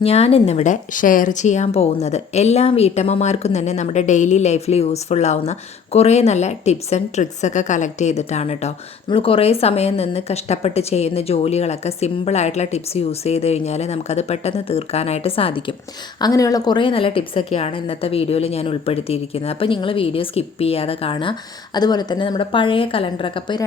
ഞാൻ ഇന്നിവിടെ ഷെയർ ചെയ്യാൻ പോകുന്നത് എല്ലാ വീട്ടമ്മമാർക്കും തന്നെ നമ്മുടെ ഡെയിലി ലൈഫിൽ യൂസ്ഫുൾ ആവുന്ന കുറേ നല്ല ടിപ്സ് ആൻഡ് ട്രിക്സ് ഒക്കെ കളക്ട് ചെയ്തിട്ടാണ് കേട്ടോ നമ്മൾ കുറേ സമയം നിന്ന് കഷ്ടപ്പെട്ട് ചെയ്യുന്ന ജോലികളൊക്കെ സിമ്പിളായിട്ടുള്ള ടിപ്സ് യൂസ് ചെയ്ത് കഴിഞ്ഞാൽ നമുക്കത് പെട്ടെന്ന് തീർക്കാനായിട്ട് സാധിക്കും. അങ്ങനെയുള്ള കുറേ നല്ല ടിപ്സൊക്കെയാണ് ഇന്നത്തെ വീഡിയോയിൽ ഞാൻ ഉൾപ്പെടുത്തിയിരിക്കുന്നത്. അപ്പോൾ നിങ്ങൾ വീഡിയോ സ്കിപ്പ് ചെയ്യാതെ കാണുക. അതുപോലെ തന്നെ നമ്മുടെ പഴയ കലണ്ടറൊക്കെ ഇപ്പോൾ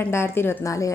രണ്ടായിരത്തി ഇരുപത്തിനാല്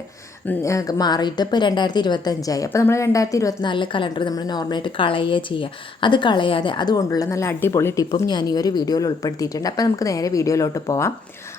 മാറിയിട്ട് ഇപ്പോൾ രണ്ടായിരത്തി ഇരുപത്തഞ്ചായി അപ്പോൾ നമ്മൾ രണ്ടായിരത്തി ഇരുപത്തിനാലിലെ കലണ്ടർ നമ്മൾ നോർമലായിട്ട് കളയുക ചെയ്യുക. അത് കളയാതെ അതുകൊണ്ടുള്ള നല്ല അടിപൊളി ടിപ്പും ഞാൻ ഈ ഒരു വീഡിയോയിൽ ഉൾപ്പെടുത്തിയിട്ടുണ്ട്. അപ്പോൾ നമുക്ക് നേരെ വീഡിയോയിലോട്ട് പോവാം.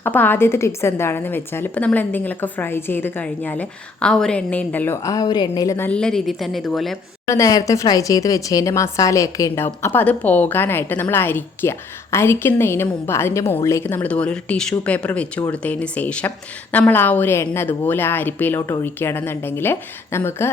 അപ്പോൾ ആദ്യത്തെ ടിപ്സ് എന്താണെന്ന് വെച്ചാൽ ഇപ്പോൾ നമ്മൾ എന്തെങ്കിലുമൊക്കെ ഫ്രൈ ചെയ്ത് കഴിഞ്ഞാൽ ആ ഒരു എണ്ണയുണ്ടല്ലോ ആ ഒരു എണ്ണയിൽ നല്ല രീതിയിൽ തന്നെ ഇതുപോലെ നമ്മൾ നേരത്തെ ഫ്രൈ ചെയ്ത് വെച്ചതിന്റെ മസാലയൊക്കെ ഉണ്ടാവും. അപ്പോൾ അത് പോകാനായിട്ട് നമ്മൾ അരിക്കുക. അരിക്കുന്നതിന് മുമ്പ് അതിന്റെ മുകളിലേക്ക് നമ്മൾ ഇതുപോലെ ഒരു ടിഷ്യൂ പേപ്പർ വെച്ച് കൊടുത്തതിന് ശേഷം നമ്മൾ ആ ഒരു എണ്ണ അതുപോലെ ആ അരിപ്പയിലോട്ട് ഒഴിക്കുകയാണെന്നുണ്ടെങ്കിൽ നമുക്ക്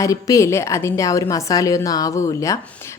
അരിപ്പയിൽ അതിന്റെ ആ ഒരു മസാലയൊന്നും ആവില്ല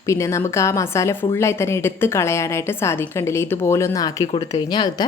പിന്നെ നമുക്ക് ആ മസാല ഫുള്ളായി തന്നെ എടുത്ത് കളയാനായിട്ട് സാധിക്കണ്ടില്ല. ഇതുപോലെ ഒന്ന് ആക്കി കൊടുത്തു കഴിഞ്ഞാൽ അത്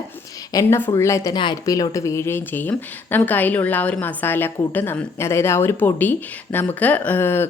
എണ്ണ ഫുള്ളായി തന്നെ അരിപ്പയിലോട്ട് വീഴുകയും ചെയ്യും. നമുക്ക് അതിലുള്ള ആ ഒരു മസാല കൂട്ട് അതായത് ആ ഒരു പൊടി നമുക്ക്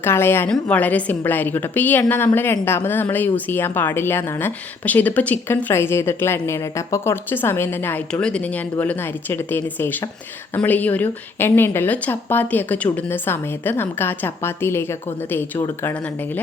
കളയാനും വളരെ സിമ്പിളായിരിക്കും കേട്ടോ. അപ്പോൾ ഈ എണ്ണ നമ്മൾ രണ്ടാമത് നമ്മൾ യൂസ് ചെയ്യാൻ പാടില്ല എന്നാണ്. പക്ഷേ ഇതിപ്പോൾ ചിക്കൻ ഫ്രൈ ചെയ്തിട്ടുള്ള എണ്ണയാണ് കേട്ടോ. അപ്പോൾ കുറച്ച് സമയം തന്നെ ആയിട്ടുള്ളൂ. ഇതിന് ഞാൻ ഇതുപോലെ ഒന്ന് അരിച്ചെടുത്തതിന് ശേഷം നമ്മൾ ഈ ഒരു എണ്ണയുണ്ടല്ലോ ചപ്പാത്തിയൊക്കെ ചുടുന്ന സമയത്ത് നമുക്ക് ആ ചപ്പാത്തിയിലേക്കൊക്കെ ഒന്ന് തേച്ച് കൊടുക്കുകയാണെന്നുണ്ടെങ്കിൽ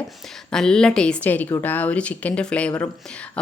നല്ല ടേസ്റ്റ് ആയിരിക്കും കേട്ടോ. ആ ഒരു ചിക്കന്റെ ഫ്ലേവറും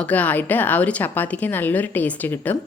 ഒക്കെ ആയിട്ട് ആ ഒരു ചപ്പാത്തിക്ക് നല്ലൊരു ടേസ്റ്റ് കിട്ടും.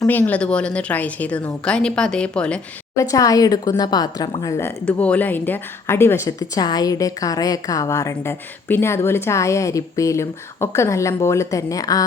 അപ്പോൾ ഞങ്ങളതുപോലെ ഒന്ന് ട്രൈ ചെയ്ത് നോക്കുക ഇനിയിപ്പോൾ അതേപോലെ ഇപ്പോൾ ചായ എടുക്കുന്ന പാത്രങ്ങളിൽ ഇതുപോലെ അതിന്റെ അടിവശത്ത് ചായയുടെ കറയൊക്കെ ആവാറുണ്ട്. പിന്നെ അതുപോലെ ചായ അരിപ്പയിലും ഒക്കെ നല്ലപോലെ തന്നെ ആ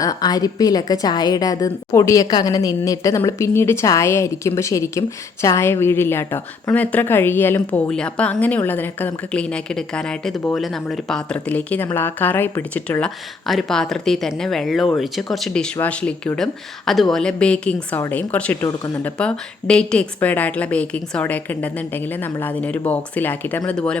അരിപ്പയിലൊക്കെ ചായയുടെ അത് പൊടിയൊക്കെ അങ്ങനെ നിന്നിട്ട് നമ്മൾ പിന്നീട് ചായ അരിക്കുമ്പോൾ ശരിക്കും ചായ വീഴില്ല കേട്ടോ. നമ്മൾ എത്ര കഴുകിയാലും പോവില്ല. അപ്പോൾ അങ്ങനെയുള്ളതിനൊക്കെ നമുക്ക് ക്ലീൻ ആക്കി എടുക്കാനായിട്ട് ഇതുപോലെ നമ്മളൊരു പാത്രത്തിലേക്ക് നമ്മൾ ആ കറ പിടിച്ചിട്ടുള്ള ആ ഒരു പാത്രത്തിൽ തന്നെ വെള്ളം ഒഴിച്ച് കുറച്ച് ഡിഷ് വാഷ് ലിക്വിഡും അതുപോലെ ബേക്കിംഗ് സോഡയും കുറച്ച് ഇട്ട് കൊടുക്കുന്നുണ്ട്. അപ്പോൾ ഡേറ്റ് എക്സ്പയർഡ് ആയിട്ടുള്ള ആയിട്ടുള്ള ബേക്കിംഗ് സോഡയൊക്കെ ഉണ്ടെന്നുണ്ടെങ്കിൽ നമ്മൾ അതിനൊരു ബോക്സിലാക്കിയിട്ട് നമ്മൾ ഇതുപോലെ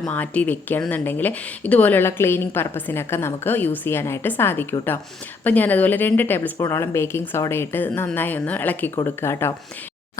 മാറ്റി വെക്കുകയാണെന്നുണ്ടെങ്കിൽ ഇതുപോലെയുള്ള ക്ലീനിങ് പർപ്പസിനൊക്കെ നമുക്ക് യൂസ് ചെയ്യാനായിട്ട് സാധിക്കും കേട്ടോ. അപ്പോൾ ഞാനതുപോലെ രണ്ട് ടേബിൾ സ്പൂണോളം ബേക്കിംഗ് സോഡ ഇട്ട് നന്നായി ഒന്ന് ഇളക്കി കൊടുക്കുക കേട്ടോ.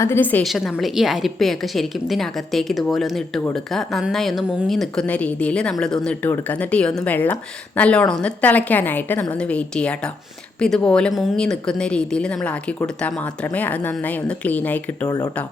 അതിനുശേഷം നമ്മൾ ഈ അരിപ്പയൊക്കെ ശരിക്കും ഇതിനകത്തേക്ക് ഇതുപോലെ ഒന്ന് ഇട്ട് കൊടുക്കുക. നന്നായി ഒന്ന് മുങ്ങി നിൽക്കുന്ന രീതിയിൽ നമ്മളിതൊന്ന് ഇട്ട് കൊടുക്കുക. എന്നിട്ട് ഈ ഒന്ന് വെള്ളം നല്ലോണം ഒന്ന് തിളയ്ക്കാനായിട്ട് നമ്മളൊന്ന് വെയിറ്റ് ചെയ്യുക കേട്ടോ. അപ്പോൾ ഇതുപോലെ മുങ്ങി നിൽക്കുന്ന രീതിയിൽ നമ്മൾ ആക്കി കൊടുത്താൽ മാത്രമേ അത് നന്നായി ഒന്ന് ക്ലീനായി കിട്ടുള്ളൂ കേട്ടോ.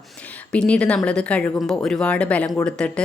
പിന്നീട് നമ്മളത് കഴുകുമ്പോൾ ഒരുപാട് ബലം കൊടുത്തിട്ട്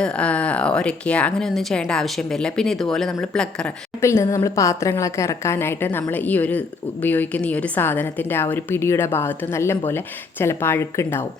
ഉരയ്ക്കുക അങ്ങനെയൊന്നും ചെയ്യേണ്ട ആവശ്യം വരില്ല. പിന്നെ ഇതുപോലെ നമ്മൾ പ്ലക്കർ അടുപ്പിൽ നിന്ന് നമ്മൾ പാത്രങ്ങളൊക്കെ ഇറക്കാനായിട്ട് നമ്മൾ ഈ ഒരു ഉപയോഗിക്കുന്ന ഈ ഒരു സാധനത്തിന്റെ ആ ഒരു പിടിയുടെ ഭാഗത്ത് നല്ല പോലെ ചിലപ്പോൾ അഴുക്കുണ്ടാവും.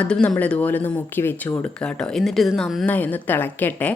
അതും നമ്മൾ ഇതുപോലെ ഒന്ന് മുക്കി വെച്ച് കൊടുക്കുക കേട്ടോ. എന്നിട്ട് ഇത് നന്നായി ഒന്ന് തിളയ്ക്കട്ടെ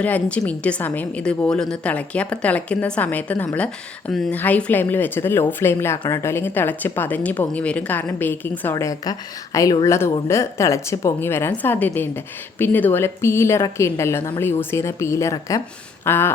ഒരു അഞ്ച് മിനിറ്റ് സമയം ഇതുപോലെ ഒന്ന് തിളയ്ക്കുക അപ്പോൾ തിളയ്ക്കുന്ന സമയത്ത് നമ്മൾ ഹൈ ഫ്ലെയിമിൽ വെച്ചത് ലോ ഫ്ലെയിമിലാക്കണം കേട്ടോ. അല്ലെങ്കിൽ തിളച്ച് പതഞ്ഞ് പൊങ്ങി വരും. കാരണം ബേക്കിംഗ് സോഡയൊക്കെ അതിലുള്ളത് കൊണ്ട് തിളച്ച് പൊങ്ങി വരാൻ സാധ്യതയുണ്ട്. പിന്നെ ഇതുപോലെ പീലറൊക്കെ ഉണ്ടല്ലോ. നമ്മൾ യൂസ് ചെയ്യുന്ന പീലറൊക്കെ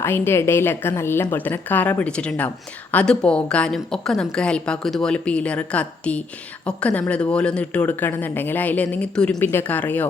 അതിന്റെ ഇടയിലൊക്കെ നല്ല പോലെ തന്നെ കറ പിടിച്ചിട്ടുണ്ടാവും. അത് പോകാനും ഒക്കെ നമുക്ക് ഹെൽപ്പാക്കും ഇതുപോലെ പീലർ കത്തി ഒക്കെ നമ്മൾ ഇതുപോലെ ഒന്ന് ഇട്ട് കൊടുക്കുകയാണെന്നുണ്ടെങ്കിൽ അതിൽ എന്തെങ്കിലും തുരുമ്പിന്റെ കറയോ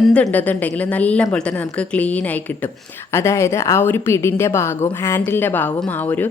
എന്തുണ്ടെന്നുണ്ടെങ്കിൽ നല്ല പോലെ തന്നെ നമുക്ക് ക്ലീനായി കിട്ടും. അതായത് ആ ഒരു പിടിന്റെ ഭാഗവും ഹാൻഡിലിന്റെ ഭാഗവും ആ ഒരു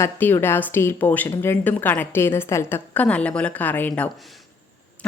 കത്തിയുടെ ആ സ്റ്റീൽ പോർഷനും രണ്ടും കണക്ട് ചെയ്യുന്ന സ്ഥലത്തൊക്കെ നല്ലപോലെ കറയുണ്ടാവും.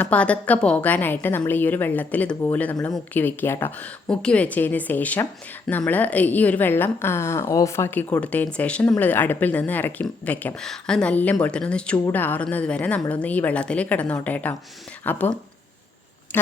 അപ്പോൾ അതൊക്കെ പോകാനായിട്ട് നമ്മൾ ഈ ഒരു വെള്ളത്തിൽ ഇതുപോലെ നമ്മൾ മുക്കി വെക്കുക കേട്ടോ. മുക്കി വെച്ചതിന് ശേഷം നമ്മൾ ഈ ഒരു വെള്ളം ഓഫാക്കി കൊടുത്തതിന് ശേഷം നമ്മൾ അടുപ്പിൽ നിന്ന് ഇറക്കി വെക്കാം. അത് നല്ല പോലെ തന്നെ ഒന്ന് ചൂടാറുന്നത് വരെ നമ്മളൊന്ന് ഈ വെള്ളത്തിൽ കിടന്നോട്ടെ കേട്ടോ. അപ്പോൾ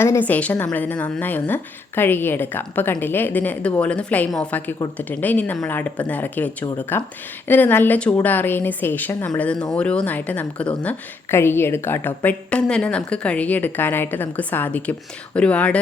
അതിന് ശേഷം നമ്മളിതിനെ നന്നായി ഒന്ന് കഴുകിയെടുക്കാം. ഇപ്പോൾ കണ്ടില്ലേ ഇതിന് ഇതുപോലെ ഒന്ന് ഫ്ലെയിം ഓഫാക്കി കൊടുത്തിട്ടുണ്ട്. ഇനി നമ്മൾ അടുപ്പ് ഇറക്കി വെച്ച് കൊടുക്കാം. ഇതിന് നല്ല ചൂടാറിയതിന് ശേഷം നമ്മളിത് ഓരോന്നായിട്ട് നമുക്കിതൊന്ന് കഴുകിയെടുക്കാം കേട്ടോ. പെട്ടെന്ന് തന്നെ നമുക്ക് കഴുകിയെടുക്കാനായിട്ട് നമുക്ക് സാധിക്കും. ഒരുപാട്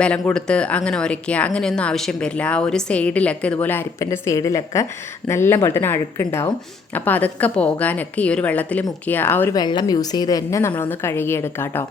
ബലം കൊടുത്ത് അങ്ങനെ ഉരയ്ക്കുക അങ്ങനെയൊന്നും ആവശ്യം വരില്ല. ആ ഒരു സൈഡിലൊക്കെ ഇതുപോലെ അരിപ്പന്റെ സൈഡിലൊക്കെ നല്ല പോലെ തന്നെ അഴുക്കുണ്ടാവും. അപ്പോൾ അതൊക്കെ പോകാനൊക്കെ ഈ ഒരു വെള്ളത്തിൽ മുക്കിയ ആ ഒരു വെള്ളം യൂസ് ചെയ്ത് തന്നെ നമ്മളൊന്ന് കഴുകിയെടുക്കാം കേട്ടോ.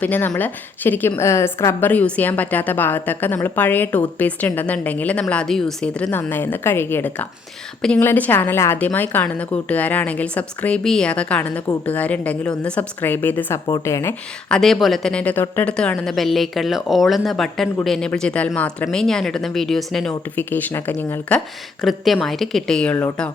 പിന്നെ നമ്മൾ ശരിക്കും സ്ക്രബ്ബർ യൂസ് ചെയ്യാൻ പറ്റാത്ത ഭാഗത്തൊക്കെ നമ്മൾ പഴയ ടൂത്ത് പേസ്റ്റ് ഉണ്ടെന്നുണ്ടെങ്കിൽ നമ്മൾ അത് യൂസ് ചെയ്തിട്ട് നന്നായി ഒന്ന് കഴുകിയെടുക്കാം. അപ്പോൾ നിങ്ങൾ എന്റെ ചാനൽ ആദ്യമായി കാണുന്ന കൂട്ടുകാരാണെങ്കിൽ സബ്സ്ക്രൈബ് ചെയ്യാതെ കാണുന്ന കൂട്ടുകാരുണ്ടെങ്കിൽ ഒന്ന് സബ്സ്ക്രൈബ് ചെയ്ത് സപ്പോർട്ട് ചെയ്യണേ. അതേപോലെ തന്നെ എന്റെ തൊട്ടടുത്ത് കാണുന്ന ബെല്ലൈക്കണിൽ ഓളുന്ന ബട്ടൺ കൂടി എനേബിൾ ചെയ്താൽ മാത്രമേ ഞാനിടുന്ന വീഡിയോസിന്റെ നോട്ടിഫിക്കേഷനൊക്കെ നിങ്ങൾക്ക് കൃത്യമായിട്ട് കിട്ടുകയുള്ളൂ കേട്ടോ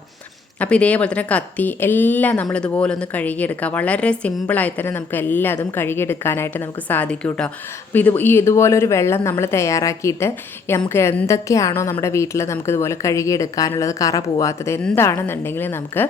അപ്പോൾ ഇതേപോലെ തന്നെ കത്തി എല്ലാം നമ്മൾ ഇതുപോലെ ഒന്ന് കഴുകിയെടുക്കുക. വളരെ സിമ്പിളായി തന്നെ നമുക്ക് എല്ലാതും കഴുകിയെടുക്കാനായിട്ട് നമുക്ക് സാധിക്കും കേട്ടോ. അപ്പോൾ ഇത് ഈ ഇതുപോലൊരു വെള്ളം നമ്മൾ തയ്യാറാക്കിയിട്ട് നമുക്ക് എന്തൊക്കെയാണോ നമ്മുടെ വീട്ടിൽ നമുക്ക് ഇതുപോലെ കഴുകിയെടുക്കാനുള്ളത് കറ പോവാത്തത് എന്താണെന്നുണ്ടെങ്കിൽ നമുക്ക്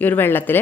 ഈ ഒരു വെള്ളത്തിൽ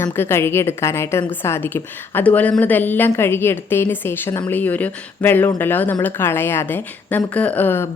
നമുക്ക് കഴുകിയെടുക്കാനായിട്ട് നമുക്ക് സാധിക്കും. അതുപോലെ നമ്മളിതെല്ലാം കഴുകിയെടുത്തതിന് ശേഷം നമ്മൾ ഈ ഒരു വെള്ളം ഉണ്ടല്ലോ അത് നമ്മൾ കളയാതെ നമുക്ക്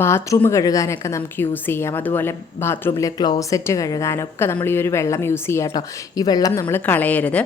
ബാത്റൂം കഴുകാനൊക്കെ നമുക്ക് യൂസ് ചെയ്യാം. അതുപോലെ ബാത്റൂമിലെ ക്ലോസറ്റ് കഴുകാനൊക്കെ നമ്മൾ ഈ ഒരു വെള്ളം യൂസ് ചെയ്യാം കേട്ടോ. ഈ വെള്ളം നമ്മൾ കളയരുത്.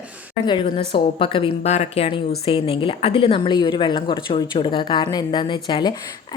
കഴുകുന്ന സോപ്പൊക്കെ വിംബാറൊക്കെയാണ് യൂസ് ചെയ്യുന്നതെങ്കിൽ അതിൽ നമ്മൾ ഈ ഒരു വെള്ളം കുറച്ച് ഒഴിച്ചു കൊടുക്കുക. കാരണം എന്താണെന്ന് വെച്ചാൽ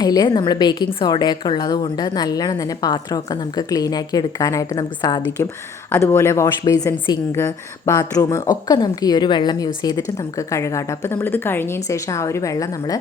അതിൽ നമ്മൾ ബേക്കിംഗ് സോഡയൊക്കെ ഉള്ളതുകൊണ്ട് നല്ലോണം തന്നെ പാത്രമൊക്കെ നമുക്ക് ക്ലീനാക്കി എടുക്കാനായിട്ട് നമുക്ക് സാധിക്കും. അതുപോലെ വാഷ് ബേസിൻ സിങ്ക് ബാത്റൂം ഒക്കെ നമുക്ക് ഈ ഒരു വെള്ളം യൂസ് ചെയ്തിട്ട് നമുക്ക് കഴുകാട്ടോ. അപ്പോൾ നമ്മളിത് കഴിഞ്ഞതിന് ശേഷം ആ ഒരു വെള്ളം നമ്മൾ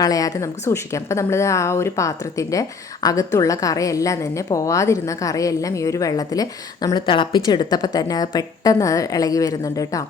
കളയാതെ നമുക്ക് സൂക്ഷിക്കാം. അപ്പോൾ നമ്മളിത് ആ ഒരു പാത്രത്തിന്റെ അകത്തുള്ള കറയെല്ലാം തന്നെ പോവാതിരുന്ന കറയെല്ലാം ഈ ഒരു വെള്ളത്തിൽ നമ്മൾ തിളപ്പിച്ചെടുത്തപ്പോൾ തന്നെ പെട്ടെന്ന് ഇളകി വരുന്നുണ്ട് കേട്ടോ.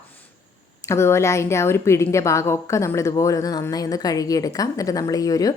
അതുപോലെ അതിന്റെ ആ ഒരു പിടിന്റെ ഭാഗമൊക്കെ നമ്മൾ ഇതുപോലെ ഒന്ന് നന്നായി ഒന്ന് കഴുകിയെടുക്കാം. എന്നിട്ട് നമ്മൾ ഈ ഒരു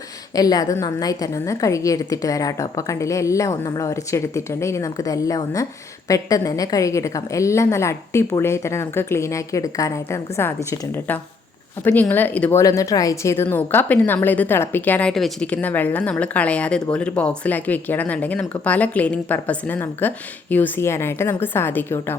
എല്ലാതും നന്നായി തന്നെ ഒന്ന് കഴുകിയെടുത്തിട്ട് വരാം കേട്ടോ. അപ്പോൾ കണ്ടില്ലേ എല്ലാം ഒന്ന് നമ്മൾ ഉരച്ചെടുത്തിട്ടുണ്ട്. ഇനി നമുക്കിതെല്ലാം ഒന്ന് പെട്ടെന്ന് തന്നെ കഴുകിയെടുക്കാം. എല്ലാം നല്ല അടിപൊളിയായി തന്നെ നമുക്ക് ക്ലീനാക്കി എടുക്കാനായിട്ട് നമുക്ക് സാധിച്ചിട്ടുണ്ട് കേട്ടോ. അപ്പോൾ നിങ്ങൾ ഇതുപോലെ ഒന്ന് ട്രൈ ചെയ്ത് നോക്കുക. പിന്നെ നമ്മളിത് തിളപ്പിക്കാനായിട്ട് വെച്ചിരിക്കുന്ന വെള്ളം നമ്മൾ കളയാതെ ഇതുപോലെ ഒരു ബോക്സിലാക്കി വെക്കുകയാണെന്നുണ്ടെങ്കിൽ നമുക്ക് പല ക്ലീനിങ് പർപ്പസിന് നമുക്ക് യൂസ് ചെയ്യാനായിട്ട് നമുക്ക് സാധിക്കും കേട്ടോ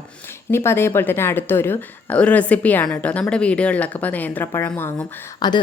ഇനിയിപ്പോൾ അതേപോലെ തന്നെ അടുത്തൊരു ഒരു റെസിപ്പിയാണ് കേട്ടോ നമ്മുടെ വീടുകളിലൊക്കെ ഇപ്പോൾ നേന്ത്രപ്പഴം വാങ്ങും. അത്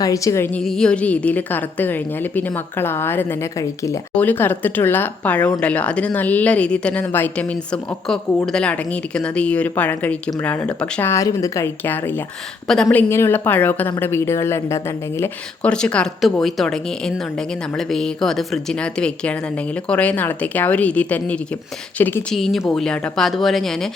കഴിച്ചു കഴിഞ്ഞ് ഈ ഒരു രീതിയിൽ കറുത്ത് കഴിഞ്ഞാൽ പിന്നെ മക്കൾ ആരും തന്നെ കഴിക്കില്ല. പോലും കറുത്തിട്ടുള്ള പഴമുണ്ടല്ലോ അതിന് നല്ല രീതിയിൽ തന്നെ വൈറ്റമിൻസും ഒക്കെ കൂടുതൽ അടങ്ങിയിരിക്കുന്നത് ഈ ഒരു പഴം കഴിക്കുമ്പോഴാണ് കേട്ടോ പക്ഷെ ആരും ഇത് കഴിക്കാറില്ല. അപ്പോൾ നമ്മൾ ഇങ്ങനെയുള്ള അങ്ങനെയുള്ള പഴമൊക്കെ നമ്മുടെ വീടുകളിൽ ഉണ്ടെന്നുണ്ടെങ്കിൽ കുറച്ച് കറുത്തു പോയി തുടങ്ങി എന്നുണ്ടെങ്കിൽ നമ്മൾ വേഗം അത് ഫ്രിഡ്ജിനകത്ത് വെക്കുകയാണെന്നുണ്ടെങ്കിൽ കുറേ നാളത്തേക്ക് ആ ഒരു രീതിയിൽ തന്നെ ഇരിക്കും. ശരിക്കും ചീഞ്ഞു പോകില്ല കേട്ടോ. അപ്പോൾ അതുപോലെ ഞാൻ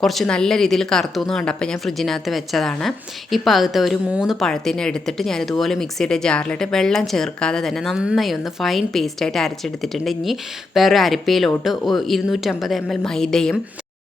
കുറച്ച് നല്ല രീതിയിൽ കറുത്തു എന്ന് കണ്ടപ്പോൾ ഞാൻ ഫ്രിഡ്ജിനകത്ത് വെച്ചതാണ്. ഇപ്പോൾ അകത്ത് ഒരു മൂന്ന് പഴത്തിനെ എടുത്തിട്ട് ഞാൻ ഇതുപോലെ മിക്സിയുടെ ജാറിലിട്ട് വെള്ളം ചേർക്കാതെ തന്നെ നന്നായി ഒന്ന് ഫൈൻ പേസ്റ്റായിട്ട് അരച്ചെടുത്തിട്ടുണ്ട്. ഇനി വേറൊരു അരപ്പയിലോട്ട് ഇരുന്നൂറ്റമ്പത് എം എൽ മൈദയും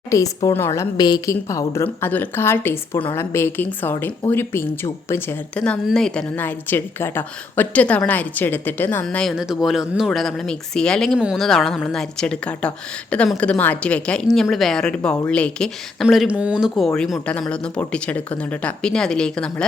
ടീസ്പൂണോളം ബേക്കിംഗ് പൗഡറും അതുപോലെ കാൽ ടീസ്പൂണോളം ബേക്കിംഗ് സോഡയും ഒരു പിഞ്ച് ഉപ്പും ചേർത്ത് നന്നായി തന്നെ ഒന്ന് അരിച്ചെടുക്കുക കേട്ടോ. ഒറ്റ തവണ അരിച്ചെടുത്തിട്ട് നന്നായി ഒന്ന് ഇതുപോലെ ഒന്നുകൂടെ നമ്മൾ മിക്സ് ചെയ്യുക അല്ലെങ്കിൽ മൂന്ന് തവണ നമ്മളൊന്ന് അരിച്ചെടുക്കുക കേട്ടോ. എന്നിട്ട് നമുക്കിത് മാറ്റി വെക്കാം. ഇനി നമ്മൾ വേറൊരു ബൗളിലേക്ക് നമ്മളൊരു മൂന്ന് കോഴിമുട്ട നമ്മളൊന്ന് പൊട്ടിച്ചെടുക്കുന്നുണ്ട് കേട്ടോ. പിന്നെ അതിലേക്ക് നമ്മൾ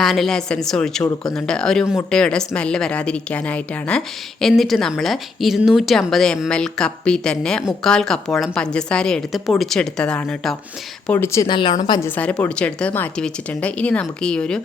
വാനില എസൻസ് ഒഴിച്ചു കൊടുക്കുന്നുണ്ട്. ഒരു മുട്ടയുടെ സ്മെല്ല് വരാതിരിക്കാനായിട്ടാണ്. എന്നിട്ട് നമ്മൾ ഇരുന്നൂറ്റമ്പത് എം എൽ കപ്പിൽ തന്നെ മുക്കാൽ കപ്പോളം പഞ്ചസാര എടുത്ത് പൊടിച്ച് പൊടിച്ചെടുത്തതാണ് കേട്ടോ. പൊടിച്ച് നല്ലോണം പഞ്ചസാര പൊടിച്ചെടുത്ത് മാറ്റി വെച്ചിട്ടുണ്ട്. ഇനി നമുക്ക് ഈ ഒരു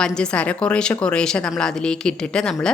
പഞ്ചസാര കുറേശ്ശെ കുറേശ്ശെ നമ്മൾ അതിലേക്ക് ഇട്ടിട്ട് നമ്മൾ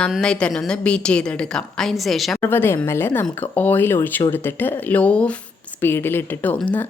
നന്നായി തന്നെ ഒന്ന് ബീറ്റ് ചെയ്തെടുക്കാം. അതിന് ശേഷം അറുപത് എം എൽ നമുക്ക് ഓയിൽ ഒഴിച്ചു കൊടുത്തിട്ട് ലോ സ്പീഡിലിട്ടിട്ട് ഒന്ന്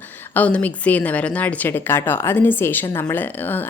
ഒന്ന് മിക്സ് ചെയ്യുന്ന വരെ ഒന്ന് അടിച്ചെടുക്കാം കേട്ടോ അതിനുശേഷം നമ്മൾ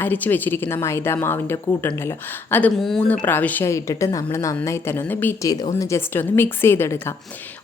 അരിച്ചു വെച്ചിരിക്കുന്ന മൈദ മാവിന്റെ കൂട്ടുണ്ടല്ലോ അത് മൂന്ന് പ്രാവശ്യം ഇട്ടിട്ട് നമ്മൾ നന്നായി തന്നെ ഒന്ന് ബീറ്റ് ചെയ്ത് ഒന്ന് ജസ്റ്റ് ഒന്ന് മിക്സ് ചെയ്തെടുക്കാം.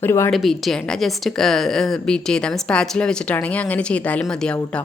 ഒരുപാട് ബീറ്റ് ചെയ്യേണ്ട ജസ്റ്റ് ബീറ്റ് ചെയ്താൽ സ്പാച്ചില വെച്ചിട്ടാണെങ്കിൽ അങ്ങനെ ചെയ്താലും മതിയാവും കേട്ടോ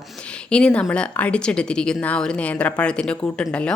ഇനി നമ്മൾ അടിച്ചെടുത്തിരിക്കുന്ന ആ ഒരു നേന്ത്രപ്പഴത്തിന്റെ കൂട്ടുണ്ടല്ലോ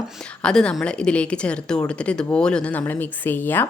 അത് നമ്മൾ ഇതിലേക്ക് ചേർത്ത് കൊടുത്തിട്ട് ഇതുപോലെ ഒന്ന് നമ്മൾ മിക്സ് ചെയ്യാം.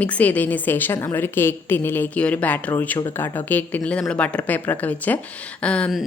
മിക്സ് ചെയ്തതിന് ശേഷം നമ്മളൊരു കേക്ക് ടിന്നിലേക്ക് ഈ ഒരു ബാറ്റർ ഒഴിച്ചു കൊടുക്കുക കേട്ടോ. കേക്ക് ടിന്നിൽ നമ്മൾ ബട്ടർ പേപ്പറൊക്കെ വെച്ച്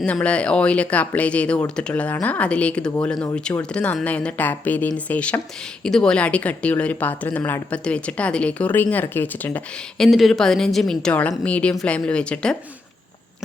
നമ്മൾ ഓയിലൊക്കെ അപ്ലൈ ചെയ്ത് കൊടുത്തിട്ടുള്ളതാണ്. അതിലേക്ക് ഇതുപോലെ ഒന്ന് ഒഴിച്ചു കൊടുത്തിട്ട് നന്നായി ഒന്ന് ടാപ്പ് ചെയ്തതിന് ശേഷം ഇതുപോലെ അടി കട്ടിയുള്ള ഒരു പാത്രം നമ്മൾ അടുപ്പത്ത് വെച്ചിട്ട് അതിലേക്ക് ഒരു റിങ് ഇറക്കി വെച്ചിട്ടുണ്ട്. എന്നിട്ടൊരു പതിനഞ്ച് മിനിറ്റോളം മീഡിയം ഫ്ലെയിമിൽ വെച്ചിട്ട്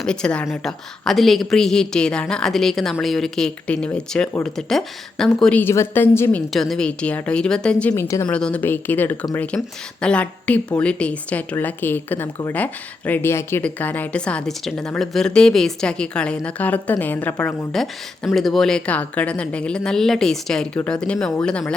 വെച്ചതാണ് കേട്ടോ അതിലേക്ക് പ്രീ ഹീറ്റ് ചെയ്താണ്. അതിലേക്ക് നമ്മൾ ഈ ഒരു കേക്ക് ടിന്ന് വെച്ച് കൊടുത്തിട്ട് നമുക്കൊരു ഇരുപത്തഞ്ച് മിനിറ്റ് ഒന്ന് വെയിറ്റ് ചെയ്യാം കേട്ടോ ഇരുപത്തഞ്ച് മിനിറ്റ് നമ്മളതൊന്ന് ബേക്ക് ചെയ്ത് എടുക്കുമ്പോഴേക്കും നല്ല അടിപൊളി ടേസ്റ്റ് ആയിട്ടുള്ള കേക്ക് നമുക്കിവിടെ റെഡിയാക്കി എടുക്കാനായിട്ട് സാധിച്ചിട്ടുണ്ട്. നമ്മൾ വെറുതെ വേസ്റ്റാക്കി കളയുന്ന കറുത്ത നേന്ത്രപ്പഴം കൊണ്ട് നമ്മൾ ഇതുപോലെയൊക്കെ ആക്കണമെന്നുണ്ടെങ്കിൽ നല്ല ടേസ്റ്റ് ആയിരിക്കും കേട്ടോ അതിന്റെ മുകളിൽ നമ്മൾ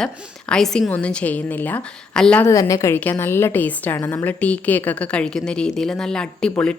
ഐസിങ് ഒന്നും ചെയ്യുന്നില്ല. അല്ലാതെ തന്നെ കഴിക്കാൻ നല്ല ടേസ്റ്റാണ് നമ്മൾ ടീ കേക്കൊക്കെ കഴിക്കുന്ന രീതിയിൽ നല്ല അടിപൊളി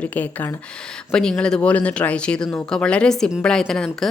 ഒരു കേക്കാണ് അപ്പോൾ നിങ്ങൾ ഇതുപോലെ ഒന്ന് ട്രൈ ചെയ്ത് നോക്കുക. വളരെ സിമ്പിളായി തന്നെ നമുക്ക്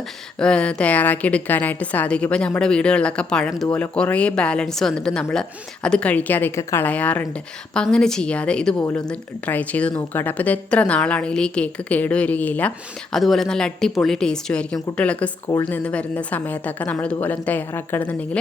തയ്യാറാക്കി എടുക്കാനായിട്ട് സാധിക്കും. ഇപ്പോൾ നമ്മുടെ വീടുകളിലൊക്കെ പഴം ഇതുപോലെ കുറേ ബാലൻസ് വന്നിട്ട് നമ്മൾ അത് കഴിക്കാതെയൊക്കെ കളയാറുണ്ട്. അപ്പോൾ അങ്ങനെ ചെയ്യാതെ ഇതുപോലെ ഒന്ന് ട്രൈ ചെയ്ത് നോക്കുക അപ്പോൾ ഇത് എത്ര നാളാണെങ്കിലും ഈ കേക്ക് കേടുവരികയില്ല അതുപോലെ നല്ല അടിപൊളി ടേസ്റ്റും ആയിരിക്കും. കുട്ടികളൊക്കെ സ്കൂളിൽ നിന്ന് വരുന്ന സമയത്തൊക്കെ നമ്മളിതുപോലെ തയ്യാറാക്കണമെന്നുണ്ടെങ്കിൽ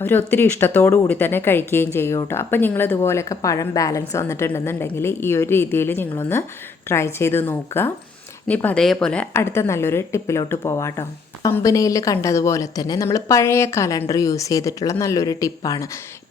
അവർ ഒത്തിരി ഇഷ്ടത്തോടു കൂടി തന്നെ കഴിക്കുകയും ചെയ്യും കേട്ടോ. അപ്പോൾ നിങ്ങളിതുപോലെയൊക്കെ പഴം ബാലൻസ് വന്നിട്ടുണ്ടെന്നുണ്ടെങ്കിൽ ഈ ഒരു രീതിയിൽ നിങ്ങളൊന്ന് ട്രൈ ചെയ്ത് നോക്കുക. ഇനിയിപ്പോൾ അതേപോലെ അടുത്ത നല്ലൊരു ടിപ്പിലോട്ട് പോവാട്ടോ. കമ്പനിയിൽ കണ്ടതുപോലെ തന്നെ നമ്മൾ പഴയ കലണ്ടർ യൂസ് ചെയ്തിട്ടുള്ള നല്ലൊരു ടിപ്പാണ്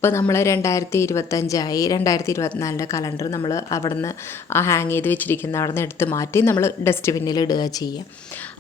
ഇപ്പോൾ നമ്മൾ രണ്ടായിരത്തി ഇരുപത്തഞ്ചായി രണ്ടായിരത്തി ഇരുപത്തിനാലിന്റെ കലണ്ടർ നമ്മൾ അവിടുന്ന് ആ ഹാങ് ചെയ്ത് വെച്ചിരിക്കുന്ന അവിടെ നിന്ന് എടുത്ത് മാറ്റി നമ്മൾ ഡസ്റ്റ്ബിന്നിൽ ഇടുക ചെയ്യുക.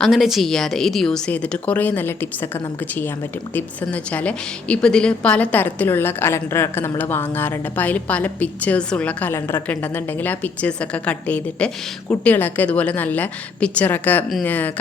അങ്ങനെ ചെയ്യാതെ ഇത് യൂസ് ചെയ്തിട്ട് കുറേ നല്ല ടിപ്സൊക്കെ നമുക്ക് ചെയ്യാൻ പറ്റും. ടിപ്സ് എന്ന് വെച്ചാൽ ഇപ്പോൾ ഇതിൽ പല തരത്തിലുള്ള കലണ്ടറൊക്കെ നമ്മൾ വാങ്ങാറുണ്ട്. അപ്പോൾ അതിൽ പല പിക്ചേഴ്സുള്ള കലണ്ടറൊക്കെ ഉണ്ടെന്നുണ്ടെങ്കിൽ ആ പിക്ചേഴ്സൊക്കെ കട്ട് ചെയ്തിട്ട് കുട്ടികളൊക്കെ ഇതുപോലെ നല്ല പിക്ചറൊക്കെ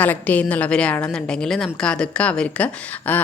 കളക്ട് ചെയ്യുന്നുള്ളവരാണെന്നുണ്ടെങ്കിൽ നമുക്ക് അതൊക്കെ അവർക്ക്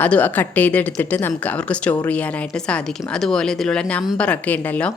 അത് കട്ട് ചെയ്തെടുത്തിട്ട് നമുക്ക് അവർക്ക് സ്റ്റോർ ചെയ്യാനായിട്ട് സാധിക്കും. അതുപോലെ ഇതിലുള്ള നമ്പറൊക്കെ ഉണ്ടല്ലോ.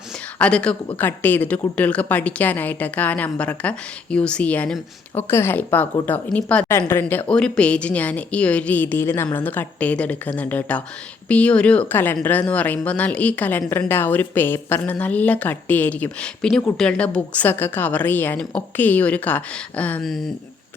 അതൊക്കെ കട്ട് ചെയ്തിട്ട് കുട്ടികൾക്ക് പഠിക്കാനായിട്ടൊക്കെ ആ നമ്പറൊക്കെ യൂസ് ചെയ്യാനും ഒക്കെ ഹെൽപ്പ് ആക്കും കേട്ടോ ഇനിയിപ്പോൾ അത് കലണ്ടറിന്റെ ഒരു പേജ് ഞാൻ ഈ ഒരു രീതിയിൽ നമ്മളൊന്ന് കട്ട് ചെയ്തെടുക്കുന്നുണ്ട് കേട്ടോ. ഇപ്പോൾ ഈ ഒരു കലണ്ടർ എന്ന് പറയുമ്പോൾ നല്ല ഈ കലണ്ടറിന്റെ ആ ഒരു പേപ്പറിന് നല്ല കട്ടിയായിരിക്കും. പിന്നെ കുട്ടികളുടെ ബുക്സൊക്കെ കവർ ചെയ്യാനും ഒക്കെ ഈ ഒരു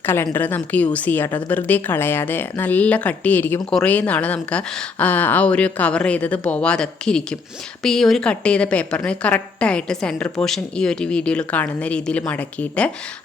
കലണ്ടർ നമുക്ക് യൂസ് ചെയ്യാം കേട്ടോ. അത് വെറുതെ കളയാതെ നല്ല കട്ടിയായിരിക്കും. കുറേ നാൾ നമുക്ക് ആ ഒരു കവർ ചെയ്തത് പോവാതൊക്കെ ഇരിക്കും. അപ്പോൾ ഈ ഒരു കട്ട് ചെയ്ത പേപ്പറിന് കറക്റ്റായിട്ട് സെന്റർ പോർഷൻ ഈ ഒരു വീഡിയോയിൽ കാണുന്ന രീതിയിൽ മടക്കിയിട്ട്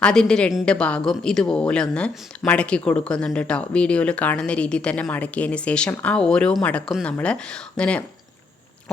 അതിന്റെ രണ്ട് ഭാഗവും ഇതുപോലെ ഒന്ന് മടക്കി കൊടുക്കുന്നുണ്ട് കേട്ടോ. വീഡിയോയിൽ കാണുന്ന രീതിയിൽ തന്നെ മടക്കിയതിന് ശേഷം ആ ഓരോ മടക്കും നമ്മൾ ഇങ്ങനെ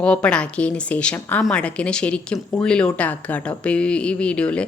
ഓപ്പൺ ആക്കിയതിന് ശേഷം ആ മടക്കിനെ ശരിക്കും ഉള്ളിലോട്ട് ആക്കുക കേട്ടോ. അപ്പോൾ ഈ വീഡിയോയിൽ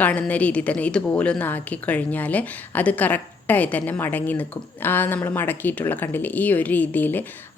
കാണുന്ന രീതിയിൽ തന്നെ ഇതുപോലെ ഒന്ന് ആക്കി കഴിഞ്ഞാൽ അത് കറക്റ്റായി തന്നെ മടങ്ങി നിൽക്കും. ആ നമ്മൾ മടക്കിയിട്ടുള്ള കണ്ടില്ലേ ഈ ഒരു രീതിയിൽ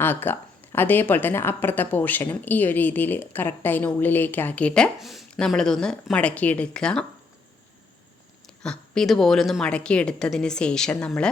ആക്കുക. അതേപോലെ തന്നെ അപ്പുറത്തെ പോർഷനും ഈ ഒരു രീതിയിൽ കറക്റ്റ് അതിന് ഉള്ളിലേക്ക് ആക്കിയിട്ട് നമ്മളിതൊന്ന് മടക്കിയെടുക്കുക. അപ്പോൾ ഇതുപോലൊന്ന് മടക്കിയെടുത്തതിന് ശേഷം നമ്മൾ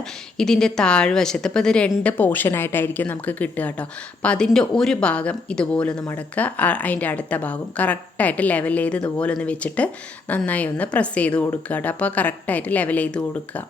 ഇതിന്റെ താഴ്വശത്ത് ഇപ്പോൾ ഇത് രണ്ട് പോർഷനായിട്ടായിരിക്കും നമുക്ക് കിട്ടുക കേട്ടോ. അപ്പോൾ അതിന്റെ ഒരു ഭാഗം ഇതുപോലൊന്ന് മടക്കുക അതിന്റെ അടുത്ത ഭാഗം കറക്റ്റായിട്ട് ലെവൽ ചെയ്ത് ഇതുപോലൊന്ന് വെച്ചിട്ട് നന്നായി ഒന്ന് പ്രസ് ചെയ്ത് കൊടുക്കുക കേട്ടോ. അപ്പോൾ കറക്റ്റായിട്ട് ലെവൽ ചെയ്ത് കൊടുക്കുക.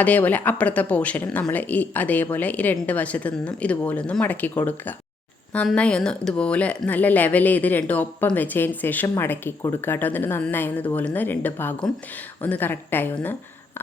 അതേപോലെ അപ്പുറത്തെ പോർഷനും നമ്മൾ ഈ അതേപോലെ ഈ രണ്ട് വശത്തു നിന്നും ഇതുപോലൊന്ന് മടക്കി കൊടുക്കുക. നന്നായി ഒന്ന് ഇതുപോലെ നല്ല ലെവൽ ചെയ്ത് രണ്ട് ഒപ്പം വെച്ചതിന് ശേഷം മടക്കി കൊടുക്കുക കേട്ടോ. എന്നിട്ട് നന്നായി ഒന്ന് ഇതുപോലെ ഒന്ന് രണ്ട് ഭാഗവും ഒന്ന് കറക്റ്റായി ഒന്ന്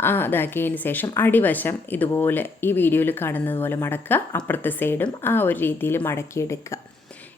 ആ ഇതാക്കിയതിന് ശേഷം അടിവശം ഇതുപോലെ ഈ വീഡിയോയിൽ കാണുന്നത് പോലെ മടക്കുക. അപ്പുറത്തെ സൈഡും ആ ഒരു രീതിയിൽ മടക്കിയെടുക്കുക.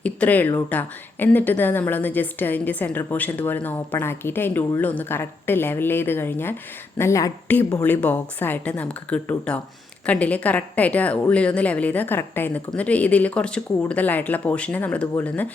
ഇത്രയേ ഉള്ളൂ കേട്ടോ. എന്നിട്ട് നമ്മളൊന്ന് ജസ്റ്റ് അതിന്റെ സെന്റർ പോർഷൻ ഇതുപോലെ ഒന്ന് ഓപ്പൺ ആക്കിയിട്ട് അതിന്റെ ഉള്ളൊന്ന് കറക്റ്റ് ലെവൽ ചെയ്ത് കഴിഞ്ഞാൽ നല്ല അടിപൊളി ബോക്സായിട്ട് നമുക്ക് കിട്ടും കേട്ടോ. കണ്ടില്ലേ? കറക്റ്റായിട്ട് ഉള്ളിലൊന്ന് ലെവൽ ചെയ്താൽ കറക്റ്റായി നിൽക്കും എന്നിട്ട് ഇതിൽ കുറച്ച് കൂടുതലായിട്ടുള്ള പോർഷനെ നമ്മളിതുപോലെ ഒന്ന്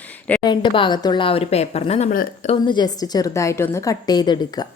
രണ്ട് ഭാഗത്തുള്ള ആ ഒരു പേപ്പറിനെ നമ്മൾ ഒന്ന് ജസ്റ്റ് ചെറുതായിട്ടൊന്ന് കട്ട് ചെയ്തെടുക്കുക.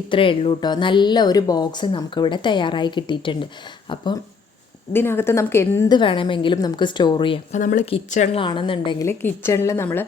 ഇത്രയേ ഉള്ളൂ കേട്ടോ നല്ല ഒരു ബോക്സ് നമുക്കിവിടെ തയ്യാറായി കിട്ടിയിട്ടുണ്ട്. അപ്പം ഇതിനകത്ത് നമുക്ക് എന്ത് വേണമെങ്കിലും നമുക്ക് സ്റ്റോർ ചെയ്യാം. അപ്പോൾ നമ്മൾ കിച്ചണിലാണെന്നുണ്ടെങ്കിൽ കിച്ചണിൽ നമ്മൾ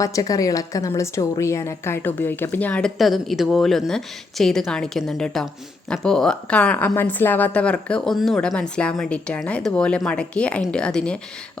പച്ചക്കറികളൊക്കെ നമ്മൾ സ്റ്റോർ ചെയ്യാനൊക്കെ ആയിട്ട് ഉപയോഗിക്കാം. അപ്പോൾ ഞാൻ അടുത്തതും ഇതുപോലൊന്ന് ചെയ്ത് കാണിക്കുന്നുണ്ട് കേട്ടോ അപ്പോൾ മനസ്സിലാവാത്തവർക്ക് ഒന്നുകൂടെ മനസ്സിലാവാൻ വേണ്ടിയിട്ടാണ് ഇതുപോലെ മടക്കി അതിന്റെ അതിന്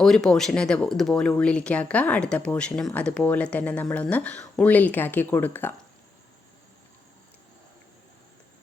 ഒരു പോർഷൻ ഇത് ഇതുപോലെ ഉള്ളിലേക്കാക്കുക അടുത്ത പോർഷനും അതുപോലെ തന്നെ നമ്മളൊന്ന് ഉള്ളിലേക്കാക്കി കൊടുക്കുക.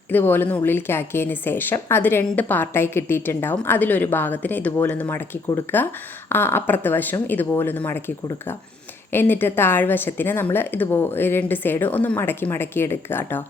ഇതുപോലെ ഒന്ന് ഉള്ളിലേക്ക് ശേഷം അത് രണ്ട് പാർട്ടായി കിട്ടിയിട്ടുണ്ടാവും. അതിലൊരു ഭാഗത്തിന് ഇതുപോലെ ഒന്ന് മടക്കി കൊടുക്കുക. അപ്പുറത്തെ വശവും ഇതുപോലെ ഒന്ന് മടക്കി കൊടുക്കുക. എന്നിട്ട് താഴ്വശത്തിന് നമ്മൾ ഇതുപോ രണ്ട് സൈഡ് ഒന്ന് മടക്കി മടക്കി എടുക്കുക കേട്ടോ.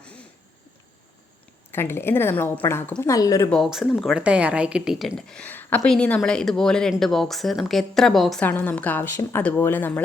കണ്ടില്ലേ? എന്നിട്ട് നമ്മൾ ഓപ്പൺ ആക്കുമ്പോൾ നല്ലൊരു ബോക്സ് നമുക്കിവിടെ തയ്യാറായി കിട്ടിയിട്ടുണ്ട്. അപ്പോൾ ഇനി നമ്മൾ ഇതുപോലെ രണ്ട് ബോക്സ് നമുക്ക് എത്ര ബോക്സ് ആണോ നമുക്ക് ആവശ്യം അതുപോലെ നമ്മൾ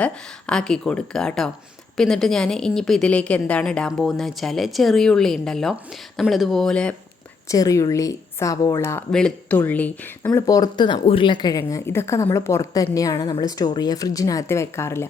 ആക്കി കൊടുക്കുക കേട്ടോ. അപ്പോൾ എന്നിട്ട് ഞാൻ ഇനിയിപ്പോൾ ഇതിലേക്ക് എന്താണ് ഇടാൻ പോകുന്നത് വെച്ചാൽ ചെറിയുള്ളി ഉണ്ടല്ലോ. നമ്മളതുപോലെ ചെറിയുള്ളി സവോള വെളുത്തുള്ളി നമ്മൾ പുറത്ത് ഉരുളക്കിഴങ്ങ് ഇതൊക്കെ നമ്മൾ പുറത്ത് തന്നെയാണ് നമ്മൾ സ്റ്റോർ ചെയ്യുക. ഫ്രിഡ്ജിനകത്ത് വെക്കാറില്ല.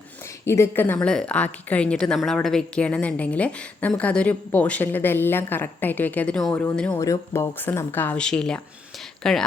ഇതൊക്കെ നമ്മൾ ആക്കി കഴിഞ്ഞിട്ട് നമ്മൾ അവിടെ വെക്കുകയാണെന്നുണ്ടെങ്കിൽ നമുക്കതൊരു പോർഷനിൽ ഇതെല്ലാം കറക്റ്റായിട്ട് വെക്കുക. അതിന് ഓരോന്നിനും ഓരോ ബോക്സ് നമുക്ക് ആവശ്യമില്ല.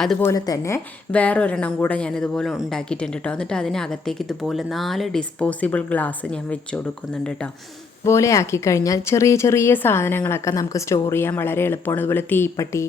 അതുപോലെ തന്നെ വേറൊരെണ്ണം കൂടെ ഞാൻ ഇതുപോലെ ഉണ്ടാക്കിയിട്ടുണ്ട് കേട്ടോ എന്നിട്ട് അതിനകത്തേക്ക് ഇതുപോലെ നാല് ഡിസ്പോസിബിൾ ഗ്ലാസ് ഞാൻ വെച്ച് കൊടുക്കുന്നുണ്ട് കേട്ടോ ഇതുപോലെ ആക്കി കഴിഞ്ഞാൽ ചെറിയ ചെറിയ സാധനങ്ങളൊക്കെ നമുക്ക് സ്റ്റോർ ചെയ്യാൻ വളരെ എളുപ്പമാണ്. അതുപോലെ തീപ്പട്ടി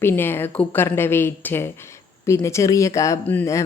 പിന്നെ കുക്കറിന്റെ വെയിറ്റ് പിന്നെ ചെറിയ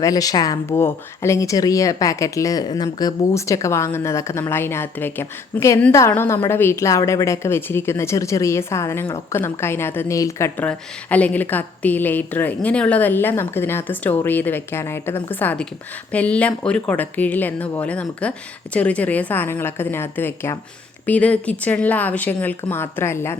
വില ഷാമ്പുവോ അല്ലെങ്കിൽ ചെറിയ പാക്കറ്റിൽ നമുക്ക് ബൂസ്റ്റൊക്കെ വാങ്ങുന്നതൊക്കെ നമ്മൾ അതിനകത്ത് വെക്കാം. നമുക്ക് എന്താണോ നമ്മുടെ വീട്ടിൽ അവിടെ ഇവിടെയൊക്കെ വെച്ചിരിക്കുന്ന ചെറിയ ചെറിയ സാധനങ്ങളൊക്കെ നമുക്ക് അതിനകത്ത് നെയിൽ കട്ടർ അല്ലെങ്കിൽ കത്തി ലൈറ്റർ ഇങ്ങനെയുള്ളതെല്ലാം നമുക്ക് ഇതിനകത്ത് സ്റ്റോർ ചെയ്ത് വെക്കാനായിട്ട് നമുക്ക് സാധിക്കും. അപ്പം എല്ലാം ഒരു കുടക്കീഴിൽ എന്ന പോലെ നമുക്ക് ചെറിയ ചെറിയ സാധനങ്ങളൊക്കെ ഇതിനകത്ത് വെക്കാം. അപ്പോൾ ഇത് കിച്ചണിലെ ആവശ്യങ്ങൾക്ക് മാത്രമല്ല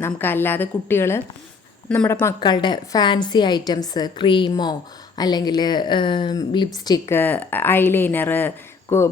നമുക്കല്ലാതെ കുട്ടികൾ നമ്മുടെ മക്കളുടെ ഫാൻസി ഐറ്റംസ് ക്രീമോ അല്ലെങ്കിൽ ലിപ്സ്റ്റിക്ക് ഐലൈനർ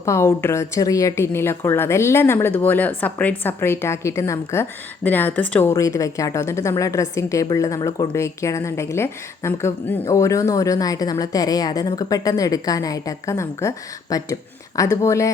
പൗഡർ ചെറിയ ടിന്നിലൊക്കെ ഉള്ളത് എല്ലാം നമ്മൾ ഇതുപോലെ സെപ്പറേറ്റ് സെപ്പറേറ്റ് ആക്കിയിട്ട് നമുക്ക് ഇതിനകത്ത് സ്റ്റോർ ചെയ്ത് വെക്കാം കേട്ടോ. എന്നിട്ട് നമ്മൾ ഡ്രസ്സിങ് ടേബിളിൽ നമ്മൾ കൊണ്ടുവയ്ക്കുകയാണെന്നുണ്ടെങ്കിൽ നമുക്ക് ഓരോന്നോരോന്നായിട്ട് നമ്മൾ തിരയാതെ നമുക്ക് പെട്ടെന്ന് എടുക്കാനായിട്ടൊക്കെ നമുക്ക് പറ്റും. അതുപോലെ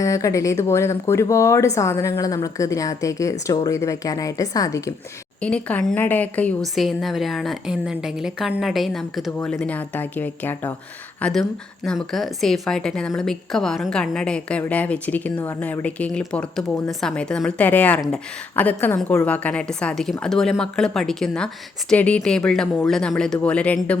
കണ്ടില്ലേ ഇതുപോലെ നമുക്ക് ഒരുപാട് സാധനങ്ങൾ നമുക്ക് ഇതിനകത്തേക്ക് സ്റ്റോർ ചെയ്ത് വെക്കാനായിട്ട് സാധിക്കും. ഇനി കണ്ണടയൊക്കെ യൂസ് ചെയ്യുന്നവരാണ് എന്നുണ്ടെങ്കിൽ കണ്ണടയും നമുക്കിതുപോലെ ഇതിനകത്താക്കി വെക്കാം കേട്ടോ അതും നമുക്ക് സേഫായിട്ട് തന്നെ നമ്മൾ മിക്കവാറും കണ്ണടയൊക്കെ എവിടെ വെച്ചിരിക്കുന്നു പറഞ്ഞാൽ എവിടേക്കെങ്കിലും പുറത്ത് പോകുന്ന സമയത്ത് നമ്മൾ തിരയാറുണ്ട്. അതൊക്കെ നമുക്ക് ഒഴിവാക്കാനായിട്ട് സാധിക്കും. അതുപോലെ മക്കൾ പഠിക്കുന്ന സ്റ്റഡി ടേബിളിന്റെ മുകളിൽ നമ്മൾ ഇതുപോലെ രണ്ടും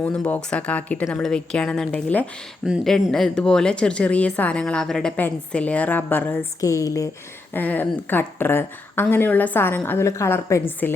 മൂന്നും ബോക്സൊക്കെ ആക്കിയിട്ട് നമ്മൾ വെക്കുകയാണെന്നുണ്ടെങ്കിൽ ഇതുപോലെ ചെറിയ ചെറിയ സാധനങ്ങൾ അവരുടെ പെൻസിൽ റബ്ബർ സ്കെയിൽ കട്ടർ അങ്ങനെയുള്ള സാധനങ്ങൾ അതുപോലെ കളർ പെൻസിൽ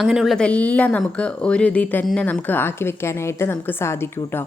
അങ്ങനെയുള്ളതെല്ലാം നമുക്ക് ഒരു ഇതിൽ തന്നെ നമുക്ക് ആക്കി വെക്കാനായിട്ട് നമുക്ക് സാധിക്കും കേട്ടോ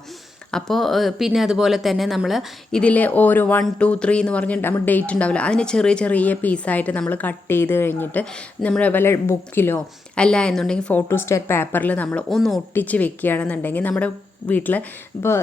അപ്പോൾ പിന്നെ അതുപോലെ തന്നെ നമ്മൾ ഇതിൽ ഓരോ വൺ ടു ത്രീ എന്ന് പറഞ്ഞിട്ട് നമ്മൾ ഡേറ്റ് ഉണ്ടാവില്ല. അതിന് ചെറിയ ചെറിയ പീസായിട്ട് നമ്മൾ കട്ട് ചെയ്ത് കഴിഞ്ഞിട്ട് നമ്മൾ വല്ല ബുക്കിലോ അല്ല എന്നുണ്ടെങ്കിൽ ഫോട്ടോ സ്റ്റാറ്റ് പേപ്പറിൽ നമ്മൾ ഒന്ന് ഒട്ടിച്ച് വെക്കുകയാണെന്നുണ്ടെങ്കിൽ നമ്മുടെ വീട്ടിൽ ഇപ്പോൾ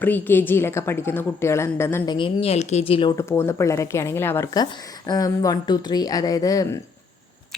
പ്രീ കെ ജിയിലൊക്കെ പഠിക്കുന്ന കുട്ടികളുണ്ടെന്നുണ്ടെങ്കിൽ ഇനി എൽ കെ ജിയിലോട്ട് പോകുന്ന പിള്ളേരൊക്കെ ആണെങ്കിൽ അവർക്ക് വൺ ടു ത്രീ അതായത്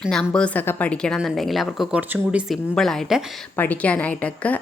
നമ്പേഴ്സൊക്കെ പഠിക്കണം എന്നുണ്ടെങ്കിൽ അവർക്ക് കുറച്ചും കൂടി സിമ്പിളായിട്ട് പഠിക്കാനായിട്ടൊക്കെ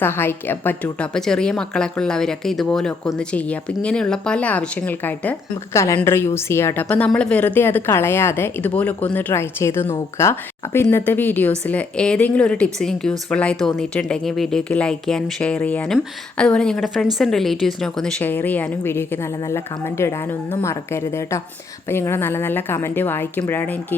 സഹായിക്കാൻ പറ്റൂ കേട്ടോ അപ്പോൾ ചെറിയ മക്കളൊക്കെ ഉള്ളവരൊക്കെ ഇതുപോലെയൊക്കെ ഒന്ന് ചെയ്യുക. അപ്പോൾ ഇങ്ങനെയുള്ള പല ആവശ്യങ്ങൾക്കായിട്ട് നമുക്ക് കലണ്ടർ യൂസ് ചെയ്യാം കേട്ടോ. അപ്പോൾ നമ്മൾ വെറുതെ അത് കളയാതെ ഇതുപോലൊക്കെ ഒന്ന് ട്രൈ ചെയ്ത് നോക്കുക. അപ്പോൾ ഇന്നത്തെ വീഡിയോസിൽ ഏതെങ്കിലും ഒരു ടിപ്സ് നിങ്ങൾക്ക് യൂസ്ഫുള്ളായി തോന്നിയിട്ടുണ്ടെങ്കിൽ വീഡിയോയ്ക്ക് ലൈക്ക് ചെയ്യാനും ഷെയർ ചെയ്യാനും അതുപോലെ ഞങ്ങളുടെ ഫ്രണ്ട്സ് ആൻഡ് റിലേറ്റീവ്സിനൊക്കെ ഒന്ന് ഷെയർ ചെയ്യാനും വീഡിയോയ്ക്ക് നല്ല നല്ല കമന്റ് ഇടാനും ഒന്നും മറക്കരുത് കേട്ടോ. അപ്പോൾ നിങ്ങളുടെ നല്ല നല്ല കമന്റ് വായിക്കുമ്പോഴാണ് എനിക്ക്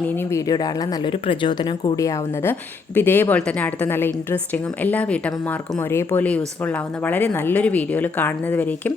ഇനി ഇനിയും വീഡിയോ ഇടാനുള്ള നല്ലൊരു പ്രചോദനം കൂടിയാവുന്നത്. ഇപ്പോൾ ഇതേപോലെ തന്നെ അടുത്ത നല്ല ഇൻട്രസ്റ്റിങ്ങും എല്ലാ വീട്ടമ്മമാർക്കും ഒരേപോലെ യൂസ്ഫുൾ ആവുന്ന വളരെ നല്ലൊരു വീഡിയോയിൽ കാണുന്നത് വരേക്കും.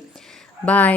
ബൈ